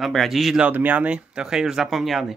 Dobra, dziś dla odmiany trochę już zapomniany.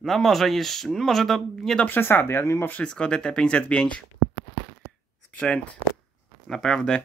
No może już, może do, nie do przesady, ale mimo wszystko DT505 sprzęt naprawdę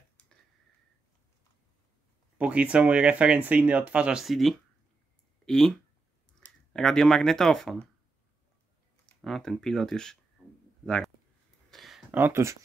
póki co mój referencyjny odtwarzacz CD i radiomagnetofon. No ten pilot już zaraz. Otóż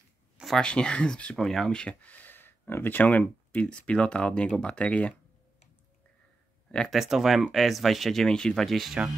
właśnie przypomniało mi się wyciągłem pi z pilota od niego baterię jak testowałem S29 i 20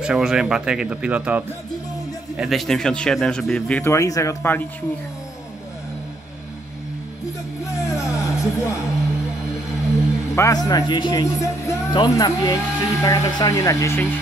przełożyłem baterię do pilota od ED77 żeby wirtualizer odpalić mi bas na 10 ton na 5 czyli paradoksalnie na 10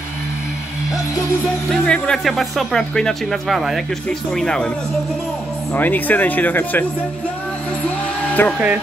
to jest regulacja bass sopran tylko inaczej nazwana jak już kiedyś wspominałem. No NX1 się trochę prze trochę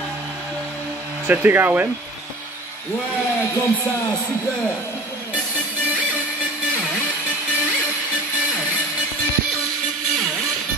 przetyrałem Ouais, comme ça, super.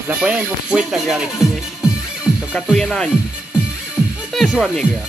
Zapomniałem dwóch płyt nagranych przynieść. To katuje na nich. No też ładnie gra.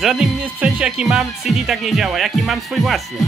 Żadnym innym sprzęcie jaki mam CD tak nie działa. Jaki mam swój własny.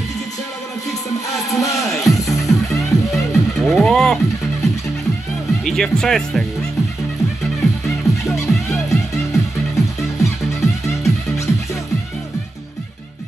Ło! Idzie w przester już.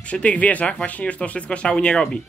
Przy tych wieżach właśnie już to wszystko szału nie robi.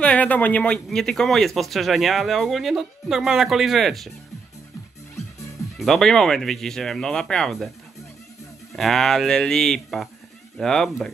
No wiadomo, nie, nie tylko moje spostrzeżenia, ale ogólnie no, normalna kolej rzeczy. Dobry moment wyciszyłem, no naprawdę. Ale lipa. Dobra.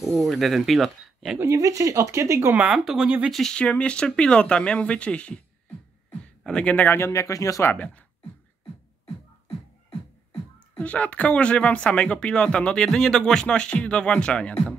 Kurde, ten pilot. Ja go nie wyczyściłem. Od kiedy go mam, to go nie wyczyściłem jeszcze pilota. Miałem wyczyścić. Ale generalnie on mnie jakoś nie osłabia. Rzadko używam samego pilota. No jedynie do głośności i do włączania tam.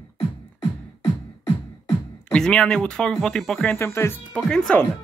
I zmiany utworów po tym pokrętem to jest pokręcone.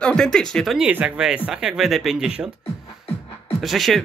Autentycznie, to nie jest jak w ES-ach, jak w ED50. Że się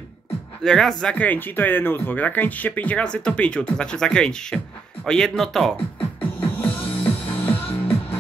raz zakręci, to jeden utwór. Zakręci się pięć razy, to pięć utwór. Znaczy zakręci się. O jedno to.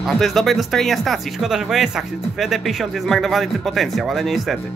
A to jest dobre do strojenia stacji. Szkoda, że w ES-ach w ED50 jest zmarnowany ten potencjał, ale niestety.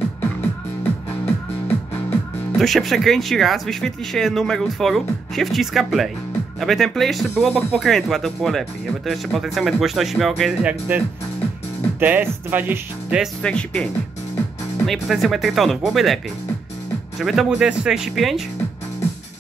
Tu się przekręci raz, wyświetli się numer utworu, się wciska play. Aby ten play jeszcze był obok pokrętła, to było lepiej. Aby to jeszcze potencjał głośności miał jak D- DS20, DS45. No i potencjometr tonów, byłoby lepiej. Żeby to był DS45,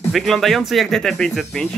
wyglądający jak DT505.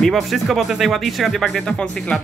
Mimo wszystko, bo to jest najładniejszy radiomagnetofon z tych lat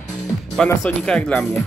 Panasonica jak dla mnie.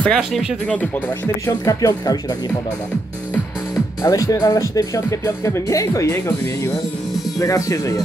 Strasznie mi się z wyglądu podoba. 75 mi się tak nie podoba. Ale, ale na 75 bym jego jego wymienił. Teraz się żyje.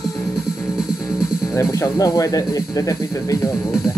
Ale musiał znowu E DT505 no kurde.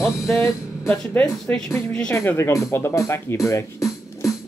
Od D... Znaczy DS45 mi się średnio z wyglądu podobał. Taki był jakiś.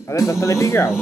Ale za to lepiej grał.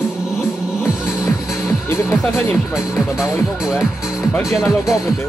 I wyposażeniem się bardziej podobało i w ogóle. Bardziej analogowy był.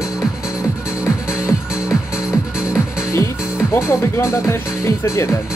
I spoko wygląda też 501.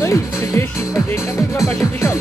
No i 30, 20 to wygląda 80.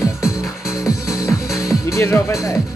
I wieżowe też.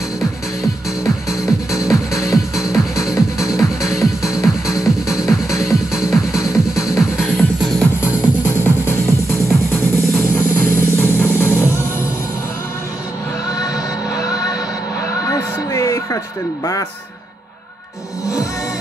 Ten bas.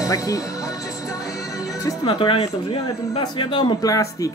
Taki czysto naturalnie to brzmi, ale ten bas wiadomo, plastik.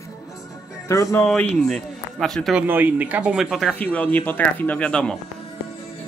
Trudno o inny. Znaczy trudno o inny. Kabomy potrafiły, on nie potrafi, no wiadomo.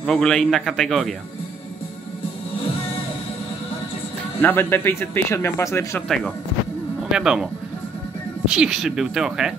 W ogóle inna kategoria. Nawet B550 miał bas lepszy od tego. No wiadomo. Cichszy był trochę.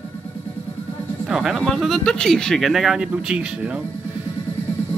Trochę, no może to, to cichszy, generalnie był cichszy, no.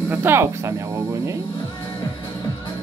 No to Aupsa miał ogólnie.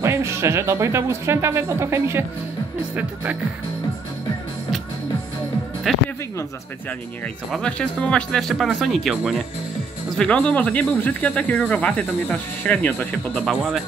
Powiem szczerze, dobry to był sprzęt, ale no trochę mi się niestety tak... Też mnie wygląd za specjalnie nie rajcował, ale chciałem spróbować te jeszcze Panasoniki ogólnie. Z wyglądu może nie był brzydki, a taki rogowaty, to mnie też średnio to się podobało, ale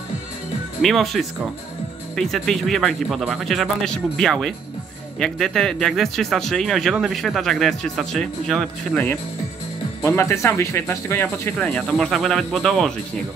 mimo wszystko 505 mi się bardziej podoba, chociaż on jeszcze był biały, jak, DT, jak DS303 i miał zielony wyświetlacz jak DS303, zielone podświetlenie, bo on ma ten sam wyświetlacz, tylko nie ma podświetlenia, to można by nawet było dołożyć niego.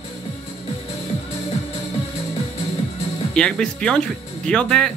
Jakby spiąć diodę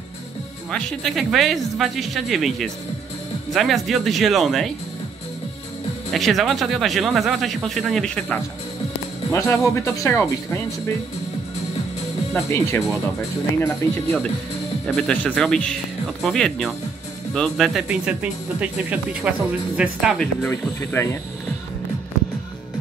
właśnie tak jak w ES29 jest. Zamiast diody zielonej, jak się załącza dioda zielona, załącza się podświetlenie wyświetlacza. Można byłoby to przerobić, tylko nie wiem, czy by napięcie było dobre, czy na inne napięcie diody. Żeby to jeszcze zrobić odpowiednio. Do DT505, do T75 chyba są zestawy, żeby zrobić podświetlenie.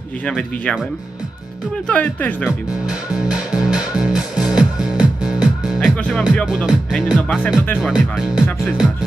Gdzieś nawet widziałem. To bym to też zrobił. A jako, że mam dwie obudowy endynobasem, to też ładnie wali, trzeba przyznać.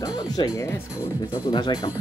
Dobrze jest, kurde, co tu narzekam.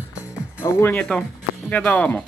Ogólnie to wiadomo.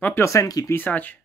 Po piosenki pisać.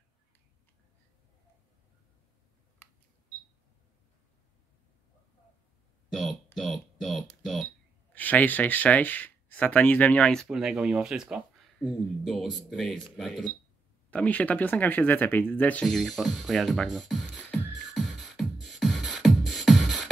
Top, top, top, top. 666. Z satanizmem nie ma nic wspólnego mimo wszystko. Un, dos, tres, cuatro. To mi się ta piosenka mi się z DT5, D39 ko kojarzy bardzo.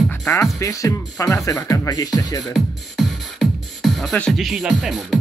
A ta z pierwszym fanacem AK-27. No to jeszcze 10 lat temu było.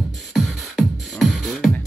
Kurde.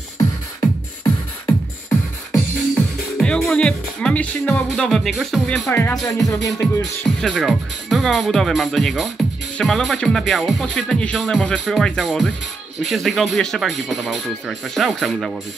No i ogólnie mam jeszcze inną obudowę w niego. Już to mówiłem parę razy, ale nie zrobiłem tego już przez rok. Drugą obudowę mam do niego. Przemalować ją na biało, podświetlenie zielone może spróbować założyć. Mi się z wyglądu jeszcze bardziej podobało to ustrojstwo. Jeszcze naukę mu założyć.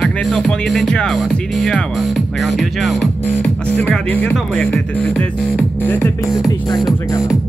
Magnetofon jeden działa, CD działa, radio działa. A z tym radiem wiadomo jak DT, DT505 tak dobrze gada.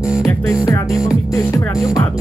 Radiem, bo mi w pierwszym radio padł.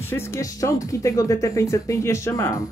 Wszystkie szczątki tego DT505 jeszcze mam.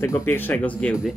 Tego pierwszego z giełdy.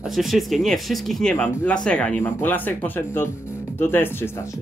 Znaczy wszystkie, nie, wszystkich nie mam. Lasera nie mam, bo laser poszedł do, do DS303.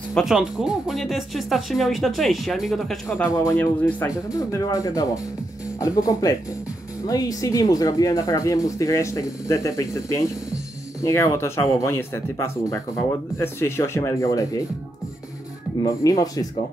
Z początku ogólnie DS303 miał iść na części, ale mi go trochę szkoda, było, bo nie był w tym stanie. To trudny był, ale wiadomo. Ale był kompletny. No i CD mu zrobiłem, naprawiłem mu z tych resztek DT505. Nie grało to szałowo, niestety, pasu brakowało. S38L grał lepiej. Mimo, mimo wszystko.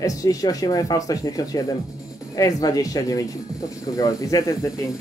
S38L, V177, S29, to wszystko grało lepiej. ZSD5.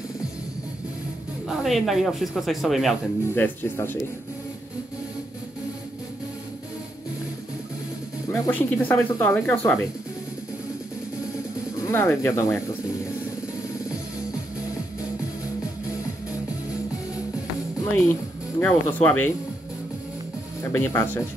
No ale jednak mimo wszystko coś sobie miał ten DS303. Miał głośniki te same co to, ale grał słabiej. No ale wiadomo jak to z nimi No i grało to słabiej. Jakby nie patrzeć.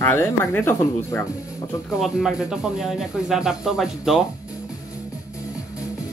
Ale magnetofon był sprawny. Początkowo ten magnetofon miałem jakoś zaadaptować do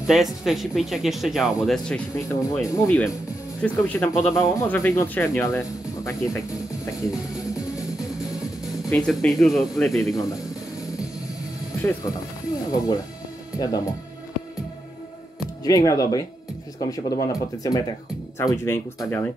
DS45 jak jeszcze działał, bo DS45 to mówiłem. Wszystko mi się tam podobało, może wygląd średnio, ale no takie, takie, takie 505 dużo lepiej wygląda. Wszystko tam, no w ogóle, wiadomo. Dźwięk miał dobry, wszystko mi się podobało na potencjometrach, cały dźwięk ustawiany.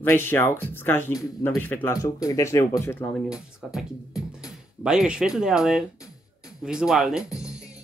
Wejście AUX, wskaźnik na wyświetlaczu, który też nie był podświetlony mimo wszystko, taki bajer świetlny, ale wizualny.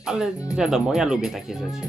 Ale wiadomo, ja lubię takie rzeczy.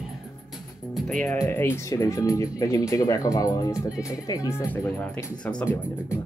To ja EX70 będzie, będzie mi tego brakowało, no niestety. TX też tego nie ma, TX sam sobie ładnie wygląda.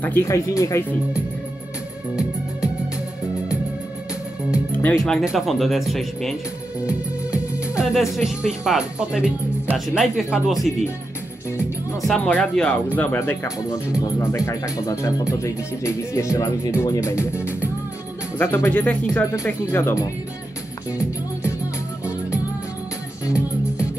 Taki hi-fi, nie hi-fi. Miałeś magnetofon do DS65, ale DS65 padł, potem, znaczy najpierw padło CD. No samo radio AUX, dobra, deka podłączyć można, deka i tak podłączyłem po to JVC, JVC jeszcze mam, już niedługo nie będzie. Za to będzie technik, ale ten technik wiadomo.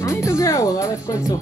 No i to grało, no ale w końcu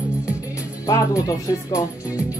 padło to wszystko.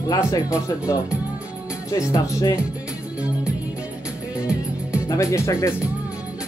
Laser poszedł do 303. Nawet jeszcze jak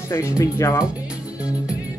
DS45 działał.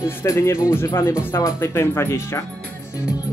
Już wtedy nie był używany, bo stała tutaj PM20.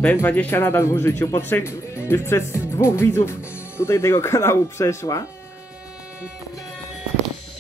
PM20 nadal w użyciu. Po trzech, już przez dwóch widzów tutaj tego kanału przeszła.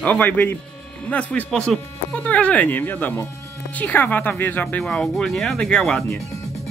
Obaj byli na swój sposób pod wrażeniem, wiadomo. Cichawa ta wieża była ogólnie, ale gra ładnie.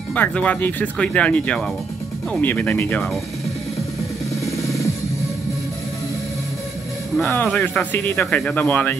Bardzo ładnie i wszystko idealnie działało. No u mnie bynajmniej działało. No, że już ta CD trochę wiadomo, ale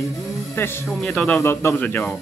też u mnie to do, do, dobrze działało.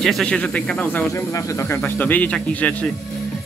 Cieszę się, że ten kanał założyłem, zawsze trochę da się dowiedzieć jakichś rzeczy.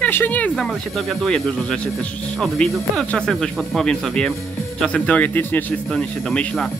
Ja się nie znam, ale się dowiaduję dużo rzeczy też od widzów. No, czasem coś podpowiem, co wiem. Czasem teoretycznie czysto nie się domyśla.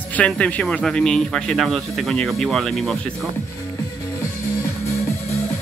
Sprzętem się można wymienić, właśnie dawno się tego nie robiło, ale mimo wszystko.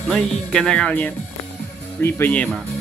No i generalnie lipy nie ma.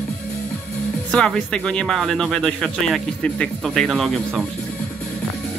Sławy z tego nie ma, ale nowe doświadczenia jakieś z tym tą technologią są.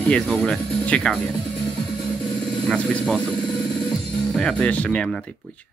Jest w ogóle ciekawie. Na swój sposób. No ja to jeszcze miałem na tej płycie.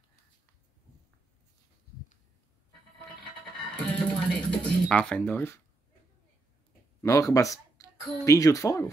Affendorf. No chyba z pięć utworów.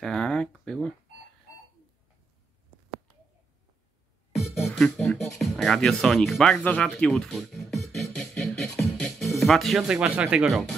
Tak, było. Radio Sonic. Bardzo rzadki utwór. Z 2004 roku.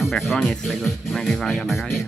Dobra, koniec tego nagrywania na razie.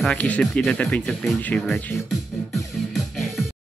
Taki szybki DT505 dzisiaj wleci.